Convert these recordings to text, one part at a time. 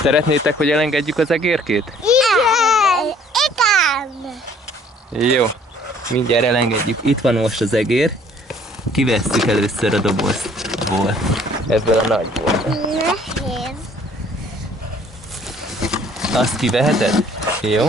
Szeretnétek, hogy elengedjük az egérkét? Igen! Igen! Jó. Mindjárt elengedjük. Itt van most az egér. Kivesszük először a dobozból. Ebből a nagyból. Nehéz. Azt kiveheted? Jó.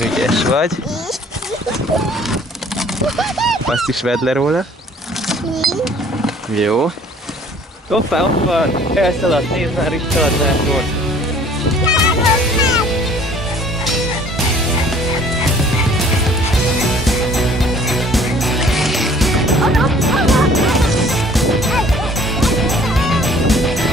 Ügyes vagy. Azt is vedd le róla. Jó. Hoppá, ott van! Elszaladt, nézd már, itt szaladnákról.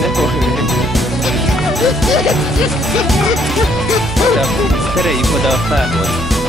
Ne fogj meg! Oda, tereljük oda a fához.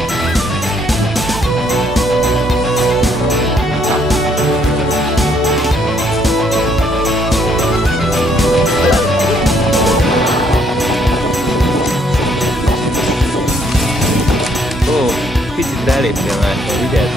Kicsit beléptél már, vigyázz.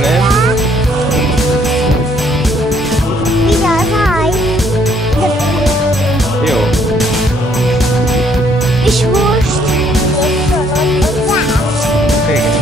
Nem? Jó. És most Igen.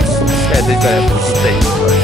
Lehet, hogy belefogsz te is vagy.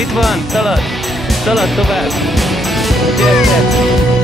Itt van, szalad! Szalad tovább! Gyere!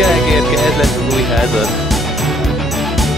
Szia Egérke, ez lesz az új házad.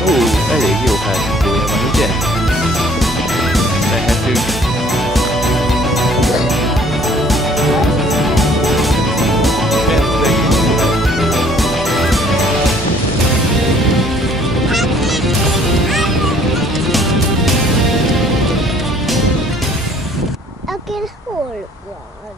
Ó, elég jó házikója van, ugye? Mehetünk.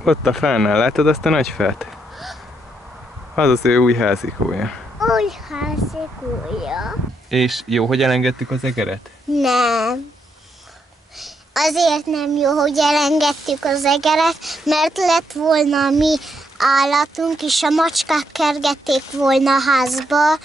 Ott a fánál, látod azt a nagy fát? Az az ő új házikója. Új házikója. És jó, hogy elengedtük az egeret? Nem. Azért nem jó, hogy elengedtük az egeret, mert lett volna mi állatunk, és a macskák kergették volna a házba.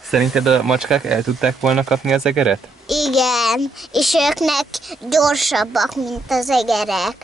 Szerinted a macskák el tudták volna kapni az egeret? Igen, és őknek gyorsabbak, mint az egerek.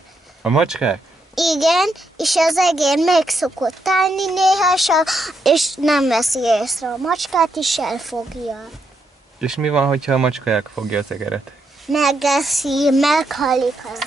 A macskák? Igen, és az egér meg szokott állni néha, és, a, és nem veszi észre a macskát, és elfogja. És mi van, hogyha a macska elfogja az egeret? Megeszi, meghalik az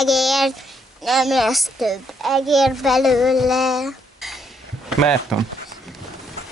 egér, nem lesz több egér belőle. Márton,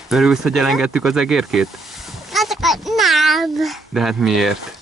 örülsz, hogy elengedtük az egérkét? Hát nem. De hát miért?